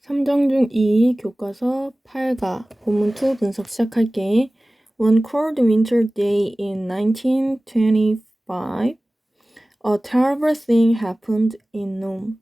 3장 중2 교과서 8가 본문 2 분석 시작할게. One cold winter day in 1925, a terrible thing happened in Nome.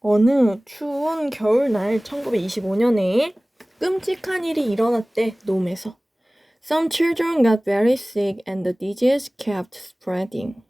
어느 추운 겨울날 1925년에 끔찍한 일이 일어났대, 놈에서. Some children got very sick and the disease kept spreading.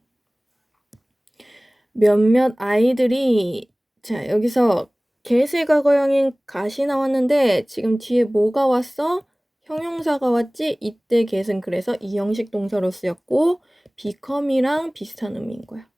몇몇 아이들이 자, 여기서 개세 과거형인 갓이 나왔는데 지금 뒤에 뭐가 왔어? 형용사가 왔지? 이때 get은 그래서 이 형식 동사로 쓰였고 become이랑 비슷한 의미인 거야.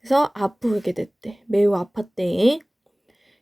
그래서 아프게 됐대. 매우 아팠대.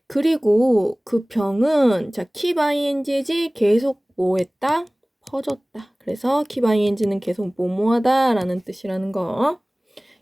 그리고 그 병은 자 keep ing지 계속 뭐 했다? 퍼졌다. 그래서 keep ing는 계속 뭐뭐하다라는 뜻이라는 거.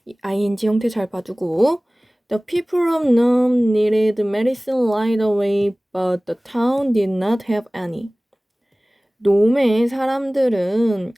이 ing 형태 잘 봐두고 The people of Nome needed medicine right away, but the town did not have any. 놈의 사람들은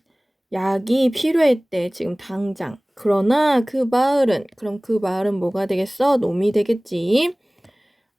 약이 필요했대, 지금 당장. 그러나 그 마을은, 그럼 그 마을은 뭐가 되겠어? 놈이 되겠지.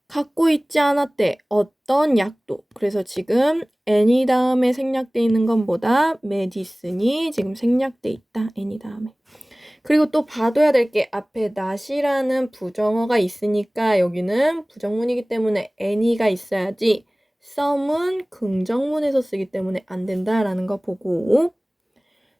갖고 있지 않았대. 어떤 약도. 그래서 지금 any 다음에 생략돼 있는 건 뭐다? 메디슨이 지금 생략돼 있다. any 다음에. 그리고 또 봐둬야 될 게 앞에 not이라는 부정어가 있으니까 여기는 부정문이기 때문에 any가 있어야지 some은 긍정문에서 쓰기 때문에 안 된다라는 거 보고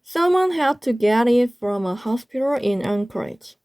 Someone had to get it from a hospital in Anchorage.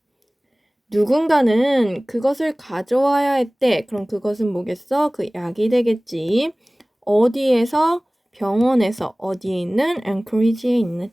누군가는 그것을 가져와야 했대. 그럼 그것은 뭐겠어? 그 약이 되겠지. 어디에서? 병원에서. 어디에 있는? Anchorage에 있는.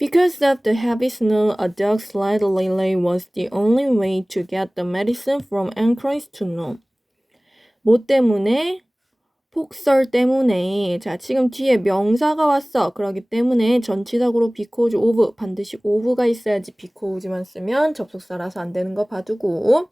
Because of the heavy snow, a dog sled relay was the only way to get the medicine from Anchorage to Nome. 뭐 때문에? 폭설 때문에. 자, 지금 뒤에 명사가 왔어. 그러기 때문에 전치사구로 because of 반드시 of가 있어야지 because만 쓰면 접속사라서 안 되는 거 봐두고.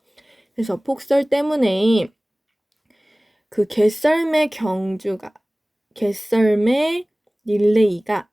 그래서 폭설 때문에 그 개썰매 경주가 개썰매 릴레이가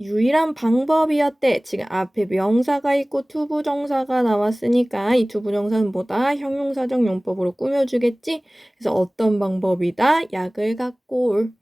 유일한 방법이었대. 지금 앞에 명사가 있고 투부정사가 나왔으니까 이 투부정사는 뭐다? 형용사적 용법으로 꾸며주겠지? 그래서 어떤 방법이다? 약을 갖고 올.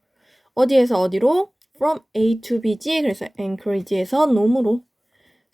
어디에서 어디로? From A to B지. 그래서 Anchorage에서 놈으로.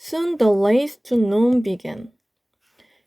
Soon the race to Nome began.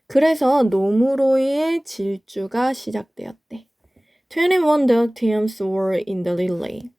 그래서 놈으로의 질주가 시작되었대. 21 duck teams were in the relay.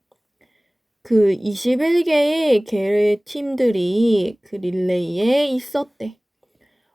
그 21개의 개 팀들이 그 릴레이에 있었대.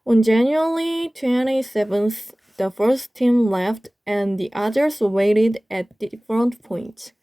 On January 27th, the first team left and the others waited at different points.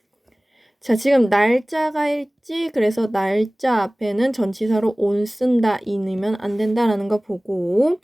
자, 지금 날짜가 있지. 그래서 날짜 앞에는 전치사로 on 쓴다, 인으면 안 된다라는 거 보고.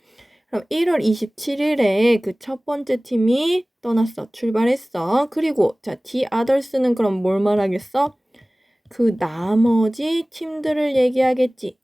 그럼 1월 27일에 그 첫 번째 팀이 떠났어. 출발했어. 그리고 자, the others는 그럼 뭘 말하겠어? 그 나머지 팀들을 얘기하겠지.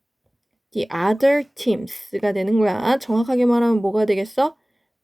The other teams가 되는 거야. 정확하게 말하면 뭐가 되겠어?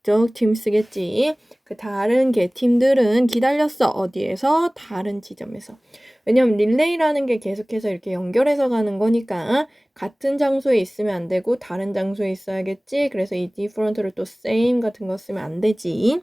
The teams겠지. 그 다른 개 팀들은 기다렸어. 어디에서? 다른 지점에서. 왜냐면 릴레이라는 게 계속해서 이렇게 연결해서 가는 거니까 같은 장소에 있으면 안 되고 다른 장소에 있어야겠지. 그래서 이 different를 또 same 같은 거 쓰면 안 되지.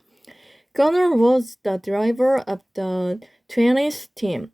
Gunner was the driver of the 20th team.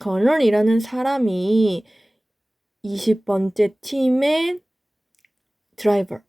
건널이라는 사람이 20번째 팀의 드라이버.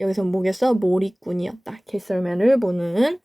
여기서 뭐겠어? 몰입꾼이었다. 개설맨을 보는.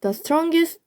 The strongest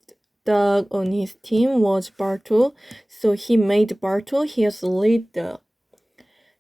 dog on his team was Bartol, so he made Bartol his leader.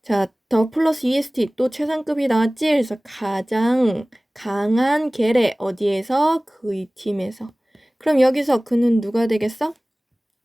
자, 더 플러스 EST 또 최상급이 나왔지? 그래서 가장 강한 개래 어디에서? 그의 팀에서. 그럼 여기서 그는 누가 되겠어?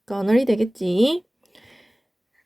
거널이 되겠지.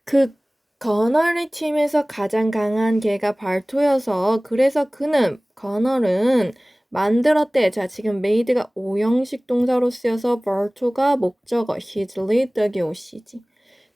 그 거널의 팀에서 가장 강한 개가 발토여서 그래서 그는 거널은 만들었대. 자, 지금 메이드가 오형식 동사로 쓰여서 발토가 목적어 his lead의 옷이지.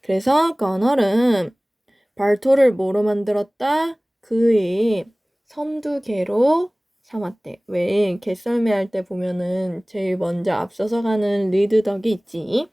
그래서 거널은 발토를 뭐로 만들었다? 그의 선두 개로 삼았대. 왜 개썰매 할 때 보면은 제일 먼저 앞서서 가는 리드 덕이 있지.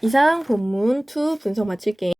이상 본문 2 분석 마칠게.